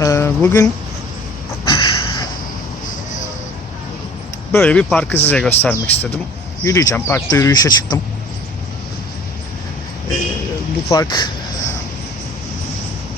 Ee, bugün böyle bir parkı size göstermek istedim. Yürüyeceğim. Parkta yürüyüşe çıktım. Ee, bu park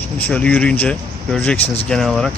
şimdi şöyle yürüyünce göreceksiniz genel olarak.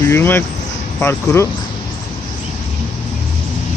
Bu yürüme parkuru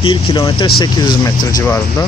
1 kilometre 800 metre civarında.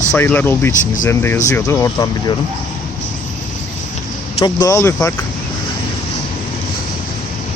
Sayılar olduğu için üzerinde yazıyordu. Oradan biliyorum. Çok doğal bir park.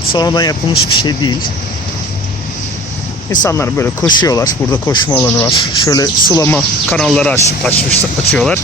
Sonradan yapılmış bir şey değil. İnsanlar böyle koşuyorlar. Burada koşma alanı var. Şöyle sulama kanalları aç, açmış, açıyorlar.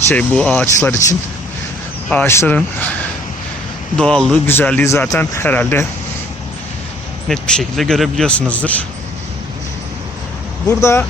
Şey bu ağaçlar için. Ağaçların doğallığı, güzelliği zaten herhalde net bir şekilde görebiliyorsunuzdur. Burada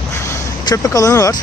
köpek alanı var.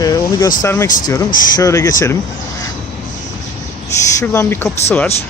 Ee, onu göstermek istiyorum. Şöyle geçelim. Şuradan bir kapısı var.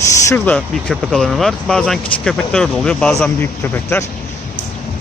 Şurada bir köpek alanı var. Bazen küçük köpekler orada oluyor. Bazen büyük köpekler.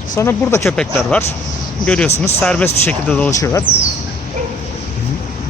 Sonra burada köpekler var. Görüyorsunuz serbest bir şekilde dolaşıyorlar.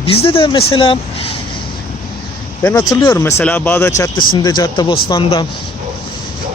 Bizde de mesela ben hatırlıyorum mesela Bağdat Caddesi'nde Caddebostan'da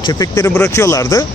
köpekleri bırakıyorlardı.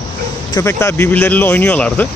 Köpekler birbirleriyle oynuyorlardı.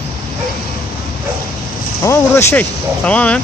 Ama burada şey tamamen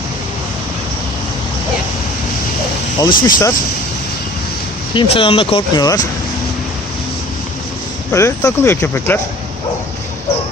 alışmışlar. Kimseden de korkmuyorlar. Böyle takılıyor köpekler.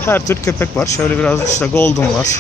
Her tür köpek var. Şöyle biraz işte Golden var.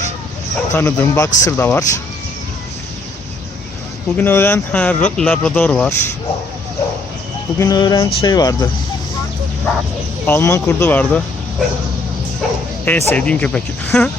Tanıdığım Boxer da var. Bugün öğlen her Labrador var. Bugün öğlen şey vardı. Alman kurdu vardı. En sevdiğim köpek.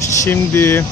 Şimdi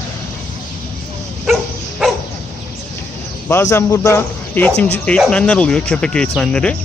bazen burada eğitimci eğitmenler oluyor, köpek eğitmenleri.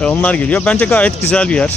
E, onlar geliyor. Bence gayet güzel bir yer.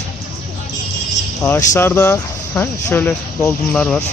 Ağaçlarda ha, şöyle goldenlar var.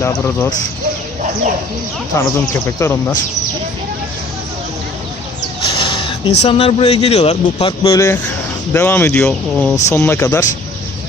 Labrador. Tanıdığım köpekler onlar. İnsanlar buraya geliyorlar. Bu park böyle devam ediyor sonuna kadar.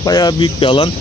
Bayağı büyük bir alan.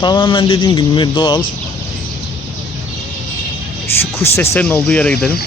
Tamamen dediğim gibi doğal. Şu kuş seslerinin olduğu yere gidelim.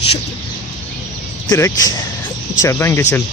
Şu direkt içeriden geçelim.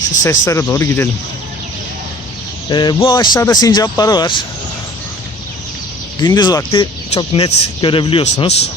Şu seslere doğru gidelim. Ee, bu ağaçlarda sincapları var. Gündüz vakti çok net görebiliyorsunuz.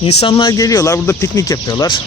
İnsanlar geliyorlar burada piknik yapıyorlar.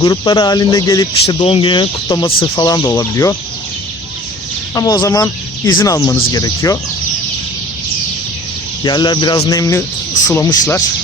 Grupları halinde gelip işte doğum günü kutlaması falan da olabiliyor. Ama o zaman izin almanız gerekiyor. Yerler biraz nemli sulamışlar.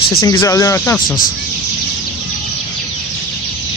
Sesin güzelliğine bakar mısınız?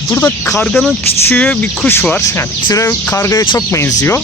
Burada karganın küçüğü bir kuş var. Yani türev kargaya çok benziyor.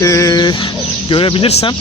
Ee, görebilirsem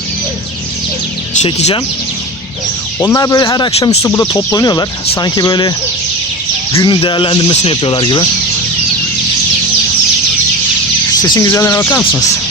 çekeceğim. Onlar böyle her akşamüstü burada toplanıyorlar. Sanki böyle günün değerlendirmesini yapıyorlar gibi. Sesin güzelliğine bakar mısınız?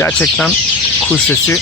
Gerçekten kuş sesi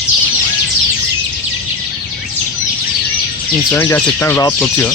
insanı gerçekten rahatlatıyor.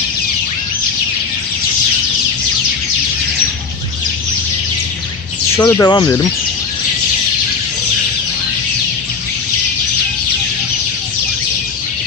Şöyle devam edelim.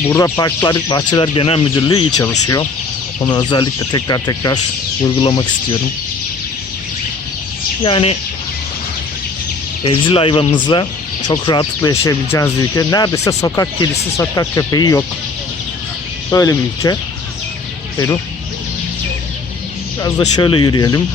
Burada Parklar Bahçeler Genel Müdürlüğü iyi çalışıyor. Onu özellikle tekrar tekrar vurgulamak istiyorum. Yani evcil hayvanınızla çok rahatlıkla yaşayabileceğiniz bir ülke. Neredeyse sokak kedisi, sokak köpeği yok. Böyle bir ülke. Peru. Biraz da şöyle yürüyelim.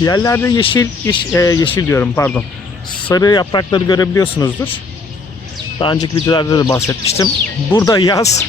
Yerlerde yeşil, yeş- e, yeşil diyorum pardon. Sarı yaprakları görebiliyorsunuzdur. Daha önceki videolarda da bahsetmiştim. Burada yaz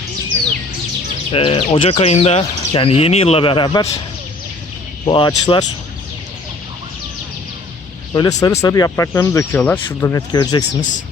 e, Ocak ayında yani yeni yılla beraber bu ağaçlar böyle sarı sarı yapraklarını döküyorlar. Şurada net göreceksiniz.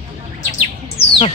Heh.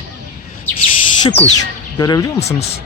Şu kuş. Görebiliyor musunuz?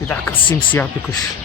Bir dakika simsiyah bir kuş.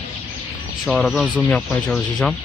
Şu aradan zoom yapmaya çalışacağım.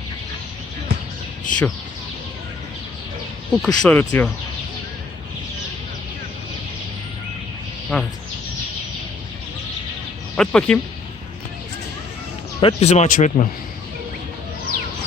Şu. Bu kuşlar ötüyor. Evet. Öt bakayım. Öt bizi mahcup etme.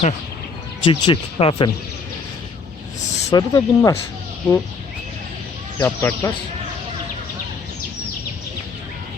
Heh. Cik cik. Aferin. Sarı da bunlar. Bu yapraklar.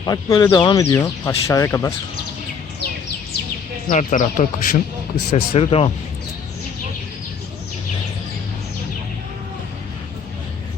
Bak böyle devam ediyor aşağıya kadar. Her tarafta kuşun kuş sesleri devam.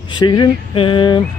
Şehrin eee,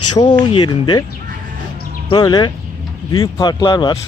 çoğu yerinde böyle büyük parklar var.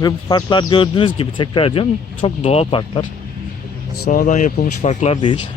Ve bu parklar gördüğünüz gibi tekrar ediyorum çok doğal parklar. Sonradan yapılmış parklar değil.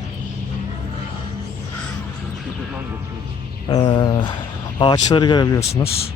Eee, ağaçları görebiliyorsunuz.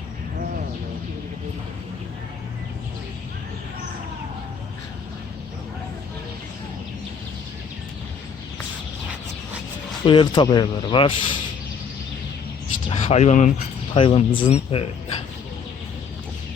Uyarı tabelaları var. İşte hayvanın hayvanınızın e,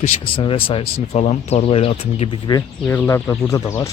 dışkısını vesairesini falan torbayla atın gibi gibi uyarılar da burada da var.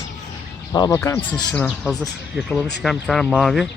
Aa bakar mısınız şuna? Hazır yakalamışken bir tane mavi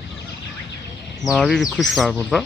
mavi bir kuş var burada.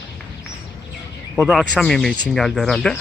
O da akşam yemeği için geldi herhalde.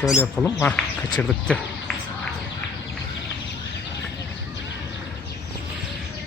Şöyle yapalım. Hah kaçırdık da.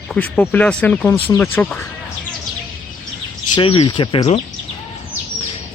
Kuş popülasyonu konusunda çok şey bir ülke Peru.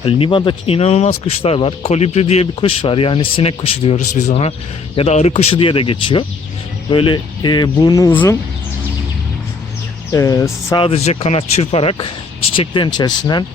Lima'da inanılmaz kuşlar var. Kolibri diye bir kuş var. Yani sinek kuşu diyoruz biz ona. Ya da arı kuşu diye de geçiyor. Böyle e, burnu uzun. e, sadece kanat çırparak çiçeklerin içerisinden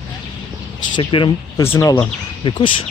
çiçeklerin özünü alan bir kuş.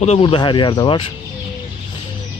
O da burada her yerde var.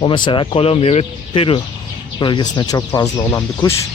O mesela Kolombiya ve Peru bölgesinde çok fazla olan bir kuş.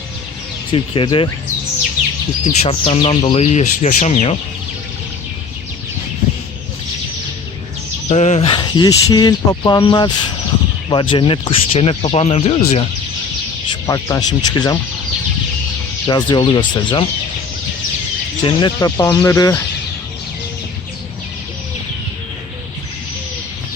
Türkiye'de iklim şartlarından dolayı yaş- yaşamıyor. Ee, yeşil papağanlar var. Cennet kuşu, cennet papağanları diyoruz ya. Şu parktan şimdi çıkacağım. Biraz da yolu göstereceğim. Cennet papağanları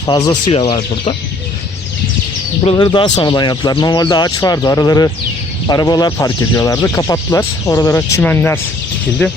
fazlasıyla var burada. Buraları daha sonradan yaptılar. Normalde ağaç vardı. Araları arabalar park ediyorlardı. Kapattılar. Oralara çimenler dikildi.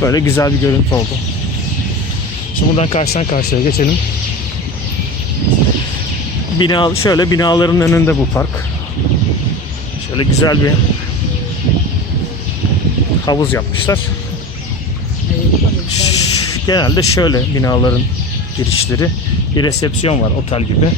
Böyle güzel bir görüntü oldu. Şimdi buradan karşıdan karşıya geçelim. Bina, şöyle binaların önünde bu park. Şöyle güzel bir havuz yapmışlar. Genelde şöyle binaların girişleri. Bir resepsiyon var otel gibi.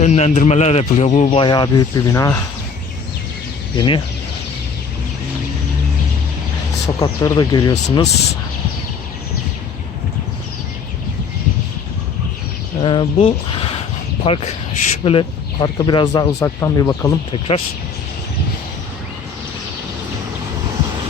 Önlendirmeler yapılıyor. Bu bayağı büyük bir bina. Yeni. Sokakları da görüyorsunuz. Ee, bu park şöyle parka biraz daha uzaktan bir bakalım tekrar.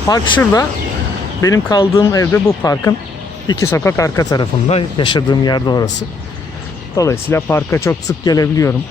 Park şurada. Benim kaldığım evde bu parkın iki sokak arka tarafında. Yaşadığım yerde orası. Dolayısıyla parka çok sık gelebiliyorum.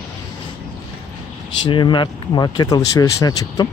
Şimdi market alışverişine çıktım.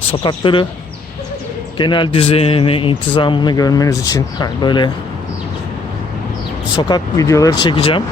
Sokakları genel düzenini, intizamını görmeniz için hani böyle sokak videoları çekeceğim.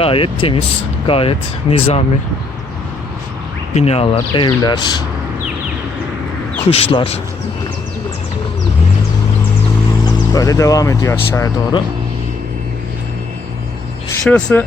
Gayet temiz, gayet nizami binalar, evler, kuşlar böyle devam ediyor aşağıya doğru. Şurası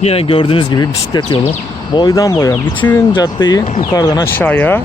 yine gördüğünüz gibi bisiklet yolu. Boydan boya bütün caddeyi yukarıdan aşağıya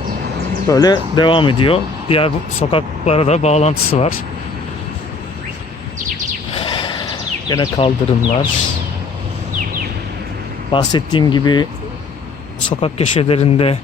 böyle devam ediyor. Diğer sokaklara da bağlantısı var. Yine kaldırımlar. Bahsettiğim gibi sokak köşelerinde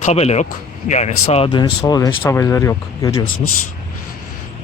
tabela yok. Yani sağa dönüş, sola dönüş tabelaları yok. Görüyorsunuz.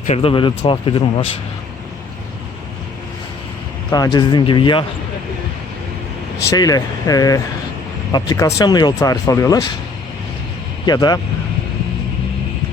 Peru'da böyle tuhaf bir durum var. Daha önce dediğim gibi ya şeyle e, aplikasyonla yol tarifi alıyorlar ya da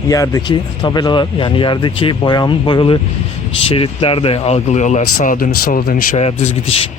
yerdeki tabelalar yani yerdeki boyan boyalı şeritler de algılıyorlar sağa dönüş sola dönüş veya düz gidiş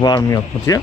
var mı yok mu diye.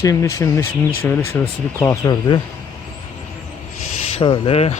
Şimdi şimdi şimdi şöyle şurası bir kuafördü. Şöyle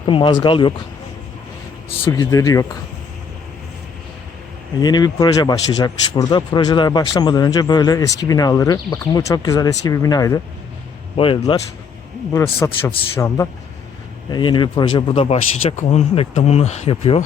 Bakın mazgal yok. Su gideri yok. Yeni bir proje başlayacakmış burada. Projeler başlamadan önce böyle eski binaları, bakın bu çok güzel eski bir binaydı. Boyadılar. Burası satış ofisi şu anda. E, Yeni bir proje burada başlayacak. Onun reklamını yapıyor.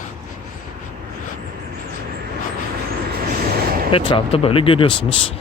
Etrafta böyle görüyorsunuz.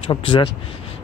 Çok güzel.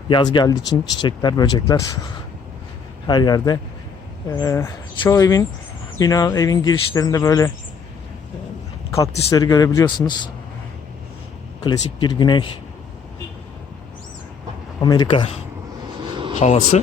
Yaz geldiği için çiçekler, böcekler her yerde. Ee, çoğu evin bina evin girişlerinde böyle e, kaktüsleri görebiliyorsunuz. Klasik bir Güney Amerika havası.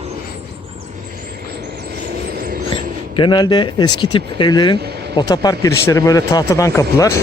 Genelde eski tip evlerin otopark girişleri böyle tahtadan kapılar.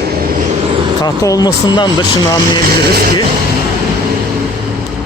Tahta olmasından da şunu anlayabiliriz ki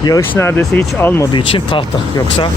yağış neredeyse hiç almadığı için tahta. Yoksa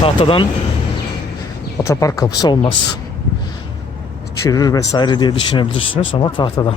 tahtadan otopark kapısı olmaz. Çürür vesaire diye düşünebilirsiniz ama tahtadan.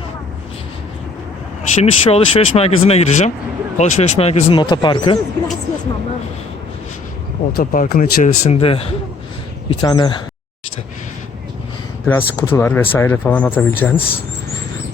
Şimdi şu alışveriş merkezine gireceğim. Alışveriş merkezinin otoparkı. Otoparkın içerisinde bir tane işte biraz kutular vesaire falan atabileceğiniz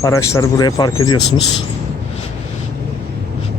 araçları buraya park ediyorsunuz.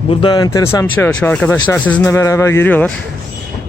Burada enteresan bir şey var. Şu arkadaşlar sizinle beraber geliyorlar.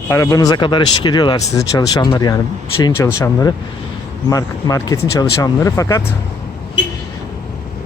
Arabanıza kadar eşlik ediyorlar sizi çalışanlar yani şeyin çalışanları. Mark- marketin çalışanları fakat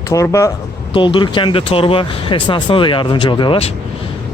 torba doldururken de torba esnasında da yardımcı oluyorlar.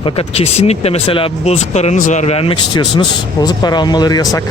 Fakat kesinlikle mesela bozuk paranız var vermek istiyorsunuz. Bozuk para almaları yasak.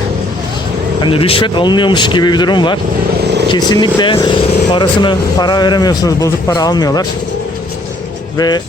Hani rüşvet alınıyormuş gibi bir durum var. Kesinlikle parasını para veremiyorsunuz. Bozuk para almıyorlar. Ve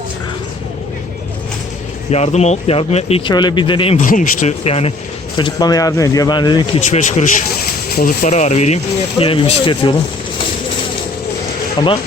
yardım ol, yardım ilk öyle bir deneyim olmuştu. Yani çocuk bana yardım ediyor. Ben dedim ki 3-5 kuruş bozuk para var vereyim. Yine bir bisiklet yolu. Ama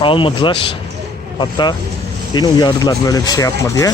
almadılar. Hatta beni uyardılar böyle bir şey yapma diye.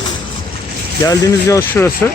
Geldiğimiz yol şurası.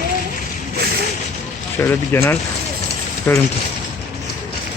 Şöyle bir genel görüntü.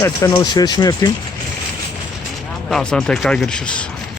Evet ben alışverişimi yapayım. Daha sonra tekrar görüşürüz.